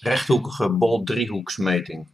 rechthoekige bol driehoeksmeting.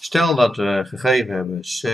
Stel dat we gegeven hebben C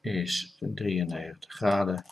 is 93 graden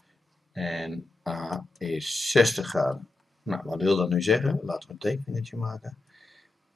en A is 60 graden. Nou, wat wil dat nu zeggen? Laten we een tekeningetje maken.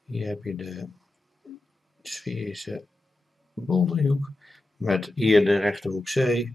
Hier heb je de sferische boldriehoek met hier de rechterhoek C,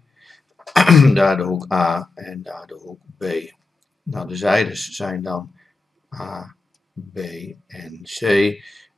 daar de hoek A en daar de hoek B. Nou, de zijdes zijn dan A, B en C.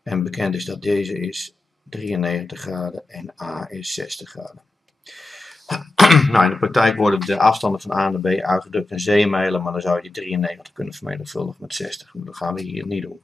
En bekend is dat deze is 93 graden en A is 60 graden. nou, in de praktijk worden de afstanden van A naar B uitgedrukt in zeemijlen, maar dan zou je die 93 kunnen vermenigvuldigen met 60. Maar dat gaan we hier niet doen.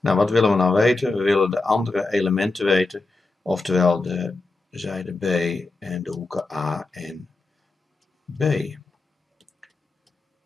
Nou, wat willen we nou weten? We willen de andere elementen weten, oftewel de zijde B en de hoeken A en B.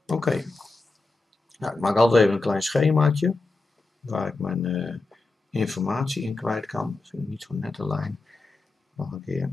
Oké. Nou, ik maak altijd even een klein schemaatje waar ik mijn uh, informatie in kwijt kan. Dat is niet zo'n nette lijn. Nog een keer.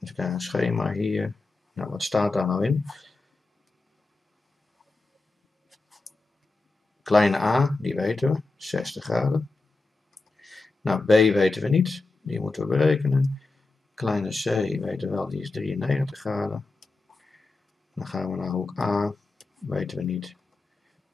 Even kijken, een schema hier. Nou, wat staat daar nou in? Kleine a, die weten we, 60 graden. Nou, b weten we niet, die moeten we berekenen. Kleine c weten we wel, die is 93 graden. Dan gaan we naar hoek a, weten we niet.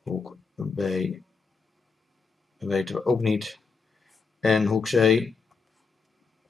Hoek B weten we ook niet. En hoek C,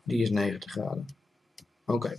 die is 90 graden. Oké.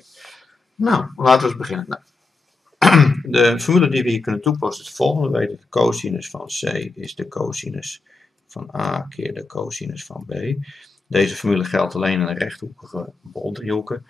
Nou, laten we eens beginnen. Nou, de formule die we hier kunnen toepassen is de volgende. We weten de cosinus van C is de cosinus van A keer de cosinus van B. Deze formule geldt alleen in rechthoekige boldriehoeken.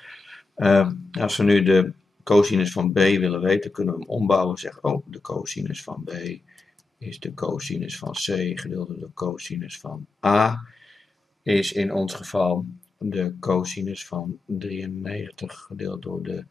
Uh, als we nu de cosinus van B willen weten, kunnen we hem ombouwen. Zeggen, oh, de cosinus van B is de cosinus van C gedeeld door de cosinus van A. Is in ons geval de cosinus van 93 gedeeld door de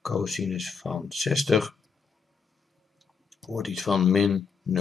cosinus van 60 wordt iets van min 0,10467.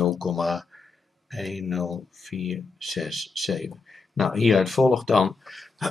Nou, hieruit volgt dan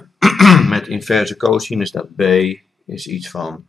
met inverse cosinus dat b is iets van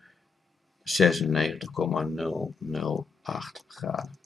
96,008 graden.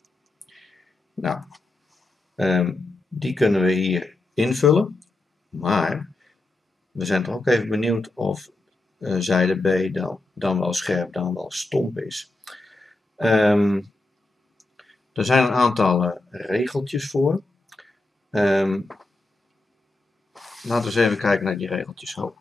Nou, um, die kunnen we hier invullen, maar we zijn toch ook even benieuwd of uh, zijde B dan, dan wel scherp, dan wel stomp is. Um, er zijn een aantal uh, regeltjes voor. Um, laten we eens even kijken naar die regeltjes. Zo.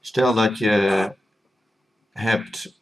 Stel dat je hebt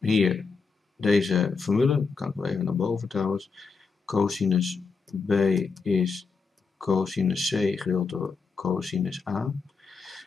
hier deze formule, kan ik wel even naar boven trouwens. Cosinus B is cosinus C gedeeld door cosinus A.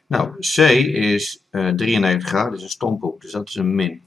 Nou, C is uh, eh, 93 graden, is een stomphoek, dus dat is een min.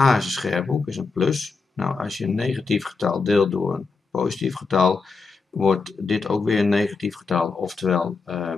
A is een scherphoek, is een plus. Nou, als je een negatief getal deelt door een positief getal, wordt dit ook weer een negatief getal. Oftewel, uh,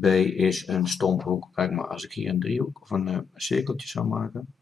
B is een stomphoek. Kijk maar, als ik hier een driehoek of een uh, cirkeltje zou maken.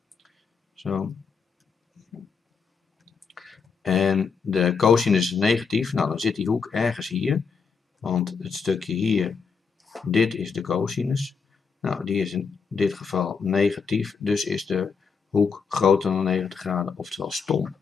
Zo. En de cosinus is negatief. Nou, dan zit die hoek ergens hier. Want het stukje hier, dit is de cosinus. Nou, die is in dit geval negatief. Dus is de hoek groter dan 90 graden, oftewel stomp.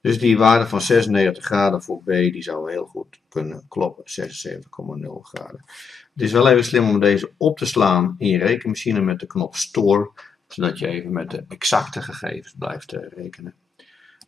Dus die waarde van 96 graden voor B, die zou heel goed kunnen kloppen. 76,0 graden. Het is wel even slim om deze op te slaan in je rekenmachine met de knop Store. Zodat je even met de exacte gegevens blijft eh, rekenen.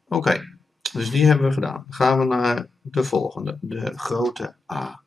Oké, dus die hebben we gedaan. Dan gaan we naar de volgende, de grote A.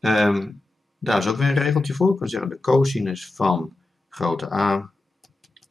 Um, daar is ook weer een regeltje voor. Ik kan zeggen de cosinus van grote A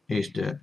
is de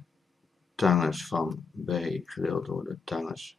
tangens van B gedeeld door de tangens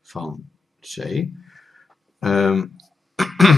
van C. Um,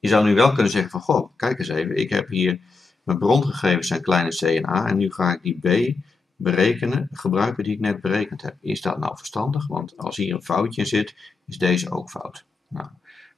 je zou nu wel kunnen zeggen van, goh, kijk eens even, ik heb hier, mijn brongegevens zijn kleine c en a en nu ga ik die b berekenen, gebruiken die ik net berekend heb. Is dat nou verstandig? Want als hier een foutje in zit, is deze ook fout. Nou,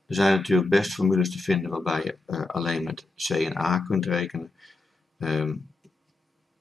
er zijn natuurlijk best formules te vinden waarbij je uh, alleen met C en A kunt rekenen. Um,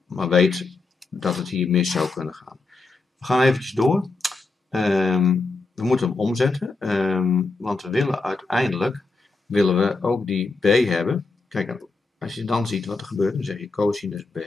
maar weet dat het hier mis zou kunnen gaan. We gaan eventjes door. Um, we moeten hem omzetten, um, want we willen uiteindelijk willen we ook die b hebben. Kijk, als je dan ziet wat er gebeurt, dan zeg je cosinus b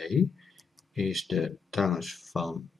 is de tangens van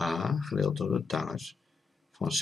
a gedeeld door de tangens van c.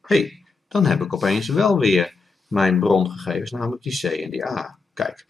hey, dan heb ik opeens wel weer mijn brongegevens, namelijk die C en die A. Kijk,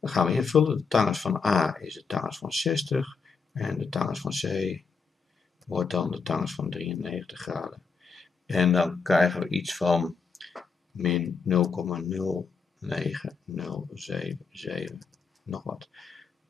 dan gaan we invullen. De tangens van A is de tangens van 60 en de tangens van C wordt dan de tangens van 93 graden. En dan krijgen we iets van min 0,09077 nog wat.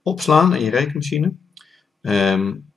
Opslaan in je rekenmachine. Um,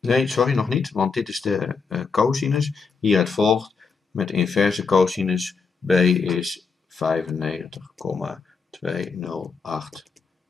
nee, sorry, nog niet, want dit is de uh, cosinus. Hieruit volgt met inverse cosinus b is 95,208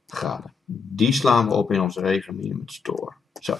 graden. Die slaan we op in onze rekenmachine met store. Zo.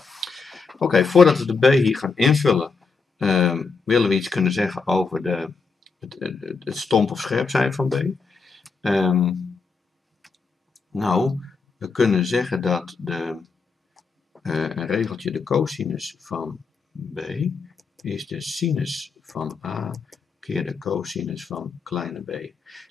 Oké, voordat we de b hier gaan invullen, um, willen we iets kunnen zeggen over de, het, het, stomp of scherp zijn van b. Um, nou, we kunnen zeggen dat de, een regeltje de cosinus van b is de sinus van a keer de cosinus van kleine b.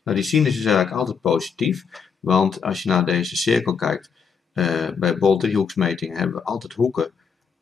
Nou, die sinus is eigenlijk altijd positief, want als je naar deze cirkel kijkt, uh, bij bol-driehoeksmeting hebben we altijd hoeken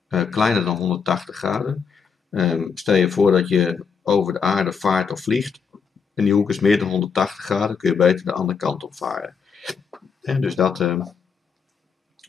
uh, kleiner dan 180 graden. Um, stel je voor dat je over de aarde vaart of vliegt en die hoek is meer dan 180 graden, kun je beter de andere kant op varen. En dus dat, uh,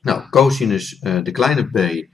nou, cosinus, uh, de kleine b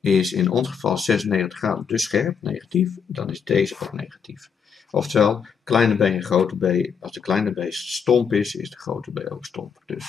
is in ons geval 96 graden, dus scherp, negatief. Dan is deze ook negatief. Oftewel, kleine b en grote b, als de kleine b stomp is, is de grote b ook stomp. Dus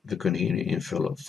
we kunnen hier nu invullen 95,2.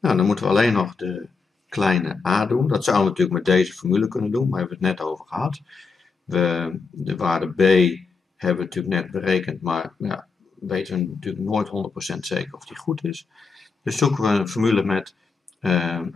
Nou, dan moeten we alleen nog de kleine a doen. Dat zouden we natuurlijk met deze formule kunnen doen, maar hebben we het net over gehad. We, de waarde b hebben we natuurlijk net berekend, maar ja, weten we natuurlijk nooit 100% zeker of die goed is. Dus zoeken we een formule met uh,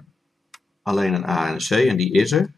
alleen een a en een c en die is er.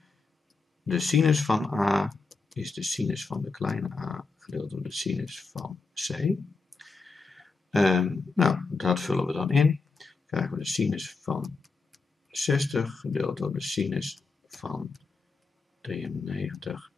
De sinus van a is de sinus van de kleine a gedeeld door de sinus van c. Um, nou, dat vullen we dan in. Krijgen we de sinus van 60 gedeeld door de sinus van 93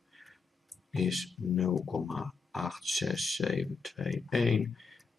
is 0,86721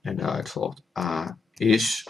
en daaruit volgt A is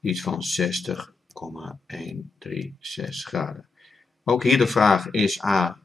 iets van 60,136 graden. Ook hier de vraag is A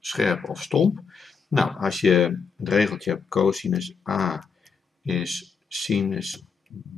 scherp of stomp? Nou, als je het regeltje hebt cosinus A is sinus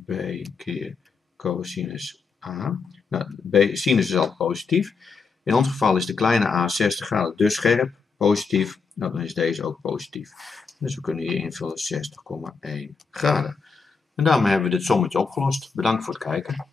B keer cosinus A. Nou, B, sinus is altijd positief. In ons geval is de kleine a 60 graden, dus scherp, positief. Nou, dan is deze ook positief. Dus we kunnen hier invullen 60,1 graden. En daarmee hebben we dit sommetje opgelost. Bedankt voor het kijken.